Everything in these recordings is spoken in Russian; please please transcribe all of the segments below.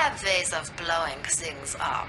have ways of blowing things up.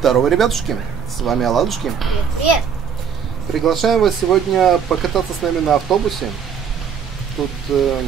Здорово, ребятушки! С вами Оладушки. Привет, привет. Приглашаем вас сегодня покататься с нами на автобусе. Тут э,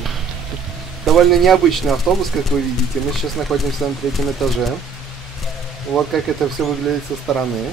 довольно необычный автобус, как вы видите. Мы сейчас находимся на третьем этаже. Вот как это все выглядит со стороны.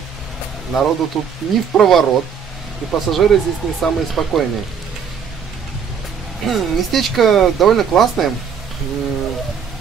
Народу тут не в проворот. И пассажиры здесь не самые спокойные. Местечко довольно классное.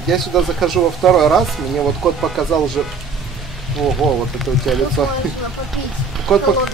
Я сюда захожу во второй раз. Мне вот кот показал уже... Ого, вот это у тебя лицо. Кот пок-.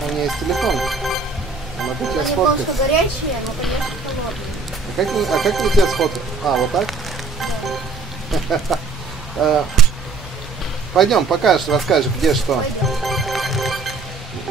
У меня есть телефон. Могу тебя сфоткать. но, конечно. А как, а как мне тебя сфоткать? А, вот так? Э, Пойдем, покажешь, расскажешь, где что. Пойдем.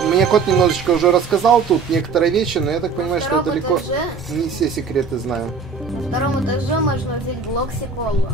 Мне кот немножечко уже рассказал тут некоторые вещи, но я так понимаю, что я далеко этаже? не все секреты знаю. На втором этаже можно взять блокси колу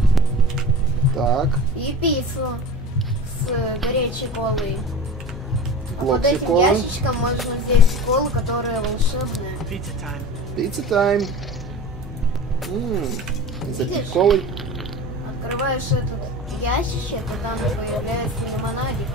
Так, и пиццу с горячей колой. А под Блокси этим колы. ящичком можно взять колу, которая волшебная. пицца тайм. Ммм, и запить Видишь? колой. Открываешь этот ящичек, и там появляется лимонадик,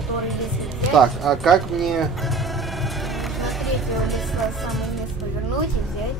который если взять, Так, а как мне... на третьего листа самое место повернуть и взять.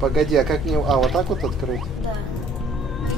Погоди, а как мне... А, вот так вот открыть? Да.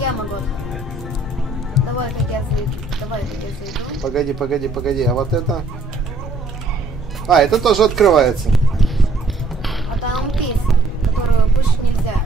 Я могу открыть. Давай, как я зайду. Давай, как я зайду. Погоди, погоди, погоди, а вот это... А, это тоже открывается. А там пицца, которую кушать нельзя.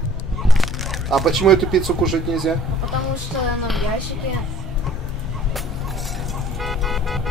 А почему эту пиццу кушать нельзя? Потому что она в ящике.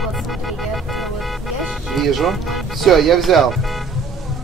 Вот, смотри, я ящик. Вижу. Все, я взял.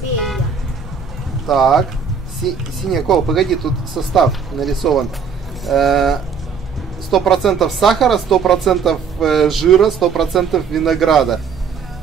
Пей я. Так. Си- синяя кола. Погоди, тут состав нарисован. Э, Сто процентов сахара, сто процентов э, жира, сто процентов винограда.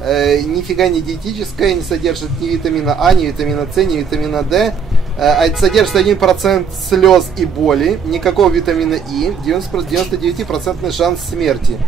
Э, Нифига не диетическое, не содержит ни витамина А, ни витамина С, ни витамина D. Э, а Содержит 1% слез и боли, никакого витамина И, 90 99% шанс смерти.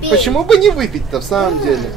Пей. Почему бы не выпить-то в самом деле?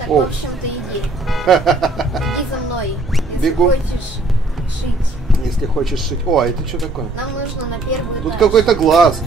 Так, О. в общем-то, иди. Иди за мной. Если Бегу. хочешь шить. Если хочешь шить. О, а это что такое? Нам нужно на первый Тут какой-то глаз.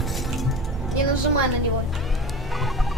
Не нажимай на него.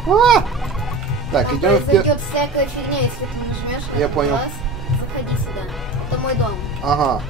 А! Так, идем в пе- произойдет всякая фигня, если ты нажмешь на Я понял. глаз. Заходи сюда. Это мой дом. Ага.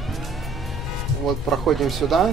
Вот проходим сюда.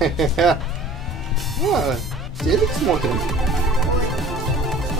А, телек смотрим.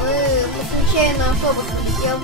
Мы случайно автобус полетел.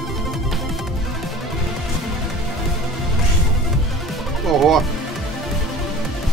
Ого.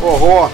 Ого.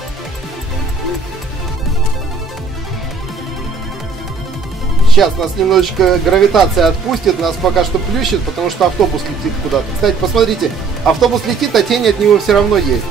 Сейчас нас немножечко гравитация отпустит, нас пока что плющит, потому что автобус летит куда-то. Кстати, посмотрите, автобус летит, а тень от него все равно есть.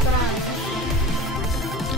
Странно.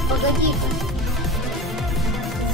Погоди-ка.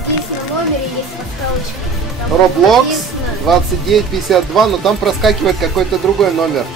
Здесь на номере есть пасхалочка. Там Roblox написано- 2952, но там проскакивает какой-то другой номер.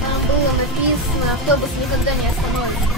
Там было написано, автобус никогда не остановится.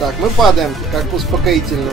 Так, мы падаем, как успокоительно.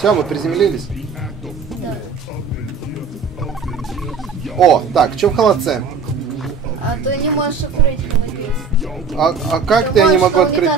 Все, мы приземлились. Да. О, так, что в холодце? А ты не можешь открыть. А, а как ты я не могу открыть?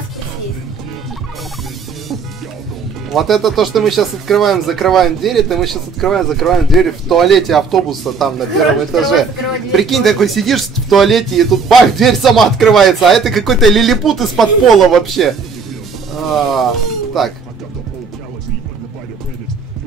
Вот это то, что мы сейчас открываем, закрываем двери, это мы сейчас открываем, закрываем двери в туалете автобуса там на первом этаже. Прикинь, такой сидишь в туалете, и тут бах, дверь сама открывается, а это какой-то лилипут из-под пола вообще. А, так.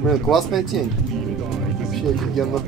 Блин, классная тень. Вообще офигенно.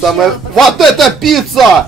Самое... Вот это пицца!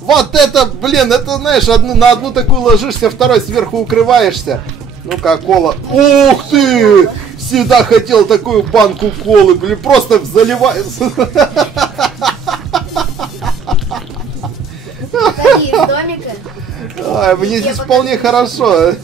Вот это, блин, это, знаешь, одну, на одну такую ложишься, второй сверху укрываешься. Ну-ка, кола. Ух ты! Всегда хотел такую банку колы, блин, просто домика. Ай, мне здесь вполне хорошо.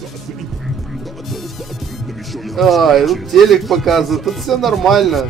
Ай, тут телек показывают, тут все нормально.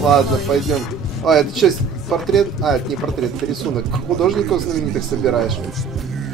Ладно, Ой. пойдем. А, это что, портрет... А, это не портрет, это рисунок. Художников знаменитых собираешь.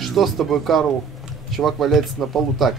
Что с тобой, Карл? Чувак валяется на полу. Так,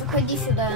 Заходи сюда.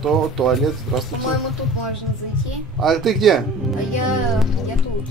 то туалет, здравствуйте. По-моему, тут можно зайти. А ты где? А я... я тут.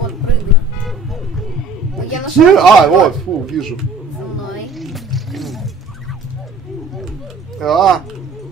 Вот, прыгаю. Я нашел... А, вот. вот, фу, вижу. За мной. А,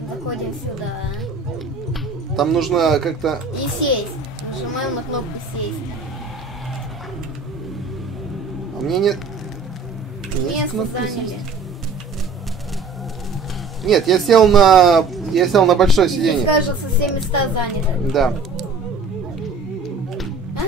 Заходим сюда. Там нужно как-то... И сесть. Нажимаем на кнопку сесть. А мне нет... Есть Место заняли. Нет, я сел на... Я сел на большое Здесь, сиденье. кажется, все места заняты. Да. А?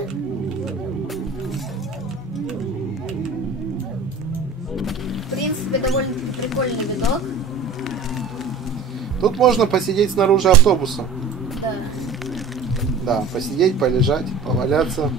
В принципе, довольно прикольный видок. Тут можно посидеть снаружи автобуса. Да. Посидеть, полежать, поваляться.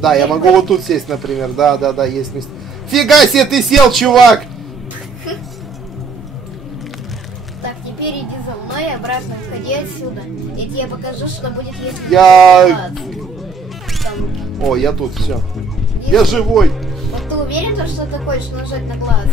Да, я могу вот тут сесть, например. Да, да, да, есть место. Фига себе ты сел, чувак! Так, теперь иди за мной и обратно выходи отсюда. Я тебе покажу, что будет, если... Я- Там, О, я тут, все. если- Я живой. Вот ты уверен, то, что ты хочешь нажать на глаз?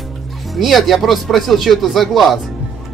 Нет, я просто спросил, что это за глаз.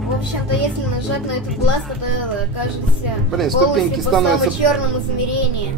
В общем-то, если нажать на этот глаз, то ты окажешься Блин, ступеньки по становятся- черному измерению.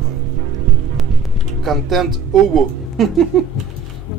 Контент Угу.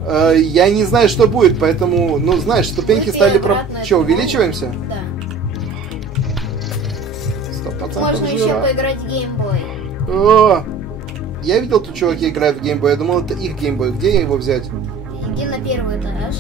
Э, Я не знаю, что будет, поэтому, ну, знаешь, ступеньки Выйти стали... Про... Че, увеличиваемся? Да. Можно еще поиграть в геймбой. О, Я видел, тут чуваки играют в геймбой. Я думал, это их геймбой. Где его взять? Иди на первый этаж.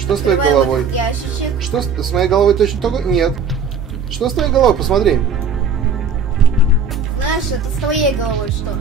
Что с твоей головой? ящичек. Что с, с моей головой точно только... Нет. Что с твоей головой? Посмотри. Знаешь, это с твоей головой что?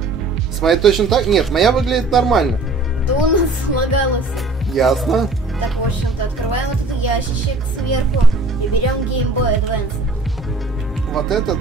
С моей точно так? Нет, моя выглядит нормально. Да у нас слагалось. Ясно. Так, в общем-то, открываем вот этот ящичек сверху и берем Game Boy Advance. Вот этот.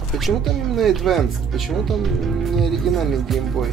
А почему там именно Advanced? Почему там не оригинальный Game Boy?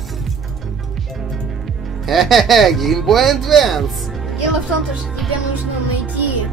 Хе-хе-хе, Game Boy Advance! Дело в том, то, что тебе нужно найти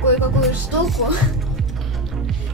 кое-какую штуку.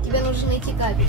Тебе нужно найти кабель.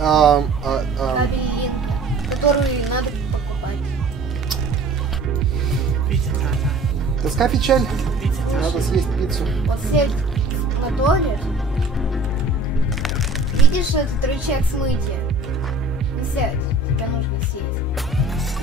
А, а, а, Кабель линка, который надо покупать. тоска печаль. Надо съесть пиццу. Вот сядь на туалет. Видишь этот рычаг смытия? Не сядь, тебе нужно сесть.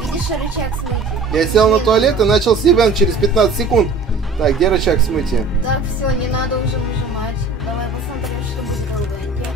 Видишь рычаг смытия? Я сел на туалет и начал ивент через 15 секунд. Так, где рычаг смытия? Так, все, не надо уже нажимать. Давай посмотрим, что будет в ивенте.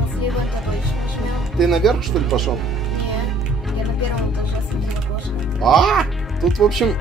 После ивента точно нажмем. Ты наверх, что ли, пошел? Не, я на первом этаже смотрю окошко. А! Тут, в общем,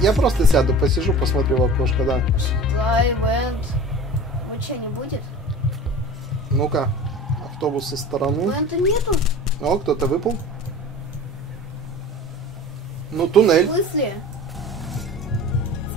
я просто сяду, посижу, посмотрю в окошко, да. Да, ивент. Вот что, не будет? Ну-ка, автобус со стороны. Ивента нету? О, кто-то выпал. Ну, В туннель. смысле?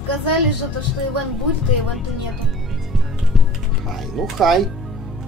Сказали же то, что ивент будет, а ивента нету. Хай, ну хай.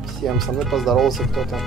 Всем, со мной поздоровался кто-то.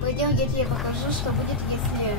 Пойдем, я тебе покажу, что будет, если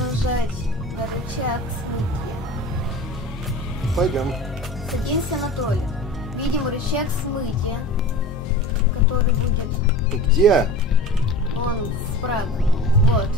нажать на рычаг смытия. Пойдем. Садимся на туалет. Видим рычаг смытия, который будет Где? он справа. Вот.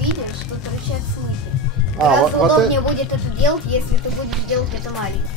Видишь, тут рычаг смытия. А, Гораздо вот- вот удобнее будет это делать, если ты будешь делать это маленьким.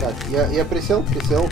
Так, я, я присел, присел.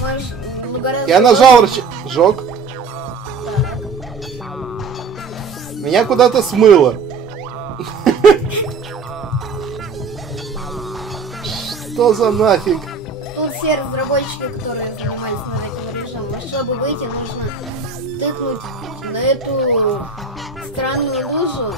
Можешь, ну, Я нажал. Так. Меня куда-то смыло. Что за нафиг? Тут все разработчики, которые занимались над этим чтобы выйти, нужно тыкнуть на эту странную лужу.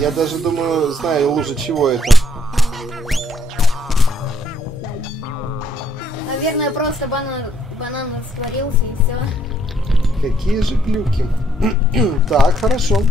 Я даже думаю, знаю лучше чего это. Наверное, просто банан, банан растворился и все. Какие же глюки. так, хорошо.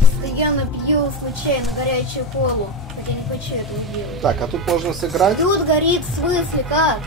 Постоянно пью случайно горячую колу, хотя не хочу этого делать. Так, а тут можно сыграть. Тут горит в смысле как?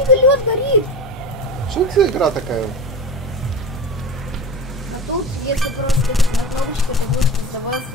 Нифига лед горит. Что это за игра такая? А тут, если просто на кнопочку, то будет создаваться.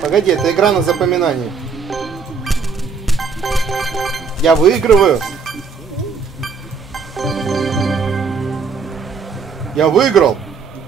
Погоди, это игра на запоминание. Я выигрываю. Я выиграл.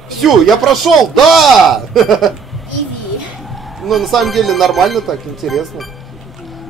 Всю, я прошел, да! Изи. Ну, на самом деле, нормально так, интересно.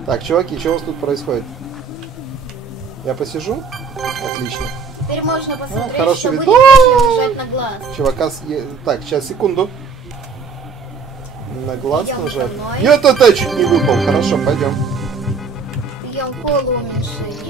Так, чуваки, что у вас тут происходит? Я посижу? Отлично. Теперь можно посмотреть, Ну, хороший что вид. будет, на глаз. Чувака Так, сейчас, секунду. На глаз Идём нажать. это чуть не выпал. Хорошо, пойдем. Берем колу уменьшения.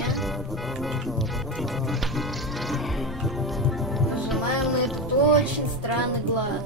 Очень странный глаз.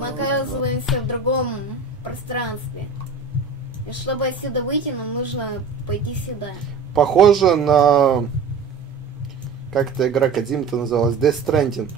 Мы оказываемся в другом пространстве. И чтобы отсюда выйти, нам нужно пойти сюда. Похоже на... Как эта игра Кадим-то называлась? Death Stranding.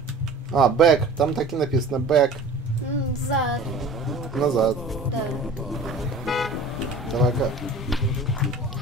А, Back. Там так и написано Back. М, Зад. Назад. Да. Давай-ка.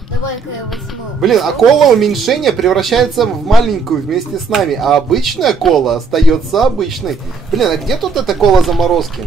Давай-ка я возьму. Блин, а кола уменьшения превращается в маленькую вместе с нами, а обычная кола остается обычной. Блин, а где тут эта кола заморозки?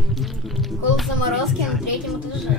Кол заморозки на третьем этаже.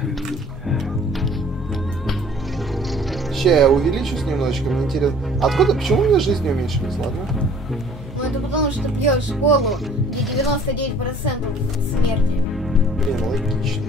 Сейчас я увеличусь немножечко, мне интересно. Откуда, почему у меня жизнь не уменьшилась, ладно? Ну это потому, что пьешь колу, где 99% смерти. Блин, логично.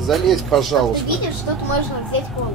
Залезь, Ты пожалуйста. видишь, что тут можно взять колу.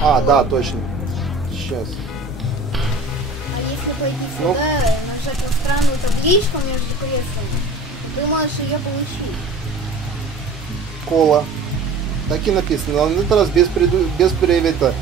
А, да, точно. Сейчас. А если пойти Ну. сюда нажать на странную табличку между креслами, ты можешь ее получить. Кола. Так и написано. Но на этот раз без, преду... без это,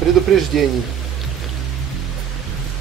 предупреждений.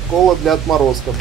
Кола для отморозков.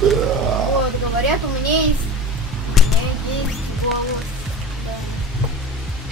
Вот, говорят, у меня есть...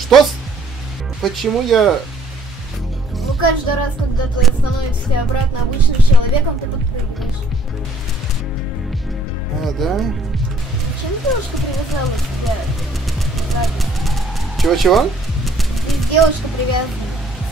Что с... Почему я... Ну, каждый раз, когда ты становишься обратно обычным человеком, ты подпрыгиваешь. А, да? Зачем девушка привязала себя? Так, Чего-чего? Здесь девушка привязана.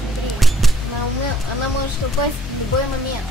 Смотри, она, она может упасть в любой момент.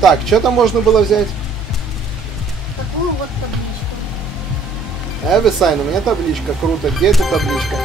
Так, что там можно было взять? Такую вот табличку. Эвисайн, у меня табличка. Круто. Где эта табличка?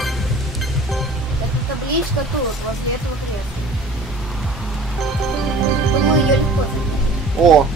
Эта табличка тут, возле этого кресла. Думаю, ее легко заметить. О,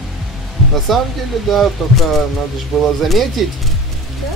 на самом деле, да, только надо же было заметить. Да.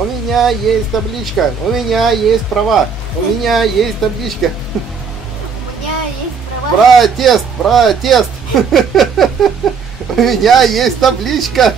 У меня есть табличка, у меня есть права, у меня есть табличка. У меня есть права. Протест, протест. У меня есть табличка.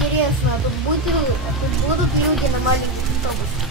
Интересно, а тут, будет, тут будут люди на маленьких автобусах?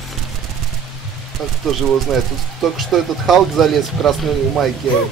а Кто же его знает? Тут только что этот Халк залез в красную майке.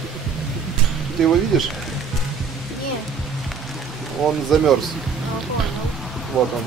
Ты его видишь? Нет. Он замерз. Понял. Вот он.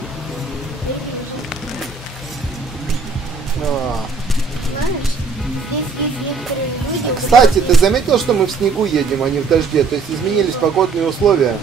А. Знаешь, Кстати, ты заметил, что мы в снегу едем, а не в дожде? То есть изменились погодные условия.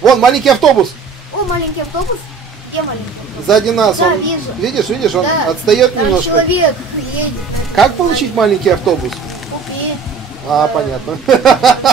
Вон, маленький автобус! О, маленький автобус? Где маленький автобус? Сзади нас. Да, он... вижу. Видишь, видишь, он Да, отстает там немножко. человек едет. Как получить маленький автобус? Купи. А, Да. понятно.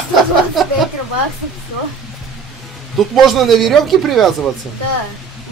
125 баксов, все. Тут можно на веревке привязываться? Да.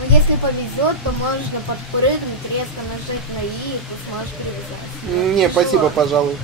Но если повезет, то можно подпрыгнуть, резко нажать на И, и ты сможешь привязаться. Не, спасибо, Всё. пожалуй.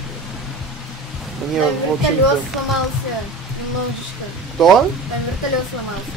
Мне, Там в вертолет общем-то... сломался немножечко. Кто? Там вертолет сломался.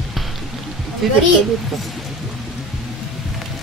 Он горит.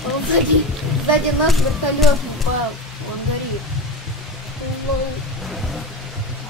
Он сзади, сзади нас вертолет упал. Он горит.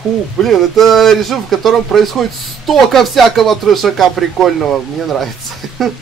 Фу, блин, это режим, в котором происходит столько всякого трешака прикольного. Мне нравится.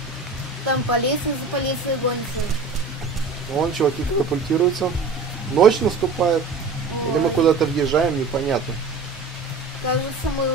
Там полиция за полицией гонится. Вон чуваки катапультируются. Ночь наступает. Или мы Ой, куда-то въезжаем, непонятно. Кажется, мы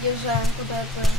въезжаем куда-то.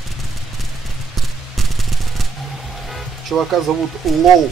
Чувака зовут Лол.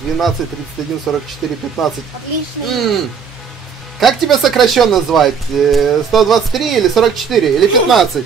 12, 31, 44, 15. Отлично. М. Как тебя сокращенно звать? Э, 123 или 44? Или 15?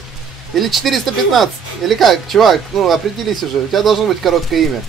Или 415? Или как? Чувак, ну определись уже. У тебя должно быть короткое имя.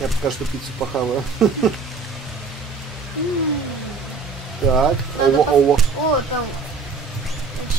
Я пока что пиццу похаваю. Так, Надо ова. О, там.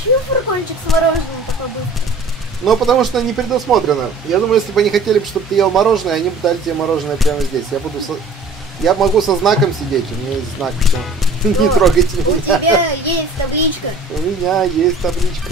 Чё фургончик с мороженым такой быстрый? Ну, потому что не предусмотрено. Я думаю, если бы они хотели, чтобы ты ел мороженое, они бы дали тебе мороженое прямо здесь. Я буду со... Я могу со знаком сидеть, у меня есть знак, все. Не О, трогайте У меня. тебя есть табличка. У меня есть табличка.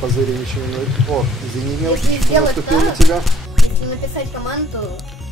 Позырим еще немного. О, извини, мелкий, сделать наступил на тебя. Если написать команду,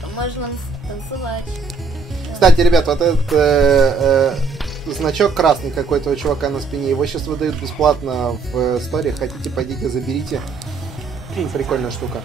то можно танцевать. Кстати, ребят, вот этот э, э, значок красный какой-то у чувака на спине, его сейчас выдают бесплатно в э, сторе. Хотите, пойдите, заберите. Прикольная штука.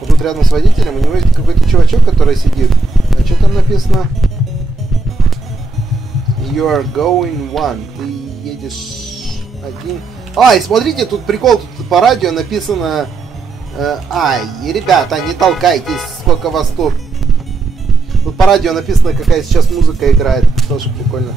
Вот тут рядом с водителем у него есть какой-то чувачок, который сидит. А что там написано? You are going one. Ты едешь один. А, и смотрите, тут прикол, тут по радио написано... э, Ай, и, ребята, не толкайтесь, сколько вас тут. Тут по радио написано, какая сейчас музыка играет. Тоже прикольно.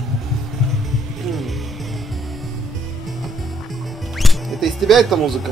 Это из тебя эта музыка?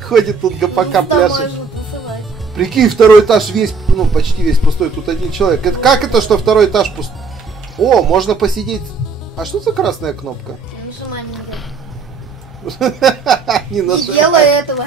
Ходит тут Там пляшет. Прикинь, второй этаж весь, ну, почти весь пустой. Тут один человек. Это как это, что второй этаж пустой? О, можно посидеть. А что за красная кнопка? Нажимай. Не Не нажимай. делай этого.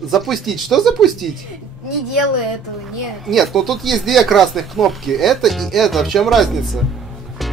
Запустить. Что запустить? Не делай этого, нет. Нет, ну тут есть две красных кнопки. Это и это. В чем разница?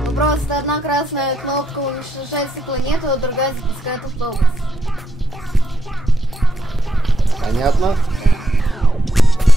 Ну просто одна красная кнопка уничтожает всю планету, а другая запускает автобус. Понятно.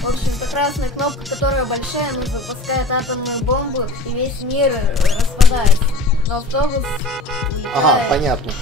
В общем-то, красная кнопка, которая большая, она запускает атомную бомбу, и весь мир распадается. Но автобус улетает. Ага, понятно.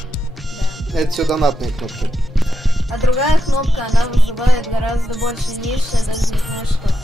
Да. Это все донатные кнопки. А другая кнопка, она вызывает гораздо больше ниша, я даже не знаю что.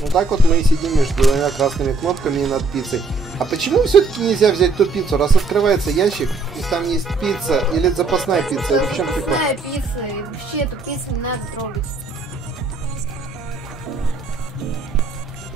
Ну так вот мы и сидим между двумя красными кнопками и над пиццей. А почему все-таки нельзя взять ту пиццу? Раз открывается ящик, и там есть пицца или запасная пицца, это в чем прикол? Запасная пицца, и вообще эту пиццу не надо трогать.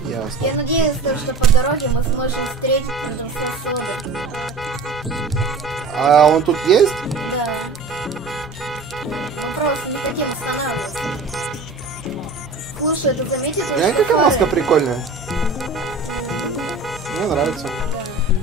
Ясно. Я надеюсь, то, что по дороге мы сможем встретить соды. А он тут есть? Да. Мы просто не хотим останавливаться. Слушай, ты заметил, то, Глянь, что какая маска прикольная. Мне нравится.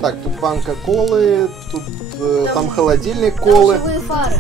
Так, тут банка колы, тут э, Там- там холодильник Там колы. живые фары.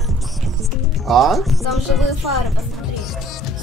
А? Там живые фары, посмотри.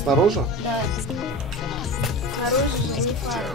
Снаружи? Да. Снаружи живые фары.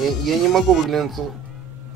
Я, я не могу выглянуть.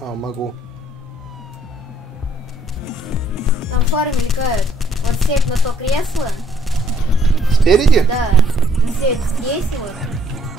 А, могу. Там фары мелькают. Вот сеть на то кресло. Спереди? Да. Сеть здесь вот.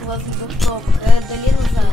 Возле двух кнопок. А долину за.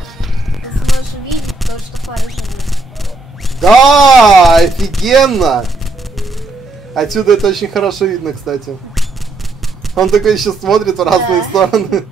Ты сможешь увидеть то, что фары живые. Да, офигенно! Отсюда это очень хорошо видно, кстати. Он такой еще смотрит в разные Да. стороны.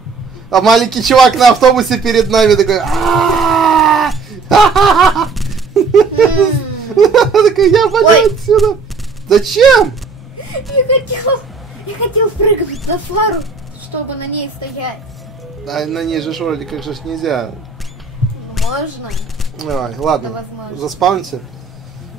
А маленький чувак на автобусе перед нами такой... Такой, я пойду Ой. отсюда. Зачем? Я хотел, я хотел прыгнуть на фару, чтобы на ней стоять. А на ней же вроде как же нельзя. Можно. Давай, ладно, заспаунься.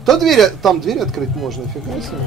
То дверь, там дверь открыть можно, фига себе.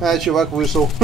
А, чувак вышел.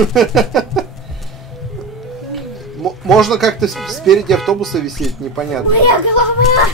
Можно как-то спереди автобуса висеть, непонятно. Моя голова!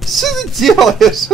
Что ты делаешь?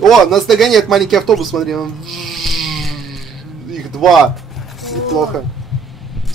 О, нас догоняет маленький автобус, смотри. Их два. Неплохо.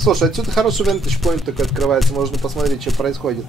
Слушай, отсюда хороший vantage point такой открывается, можно посмотреть, что происходит.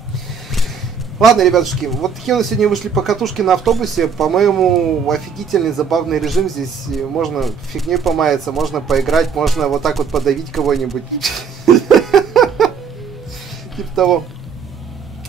Ладно, ребятушки, вот такие у нас сегодня вышли покатушки на автобусе. По-моему, офигительный, забавный режим. Здесь можно фигней помаяться, можно поиграть, можно вот так вот подавить кого-нибудь. Типа того.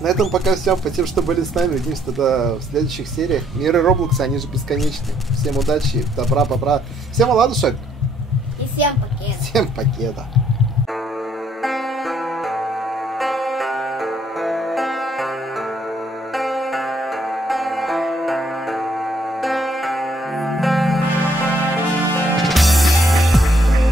На этом пока все. Спасибо, что были с нами. Увидимся тогда в следующих сериях. Миры Роблокса, они же бесконечны. Всем удачи, добра, бобра. Всем оладушек, И всем пакет. всем пакета.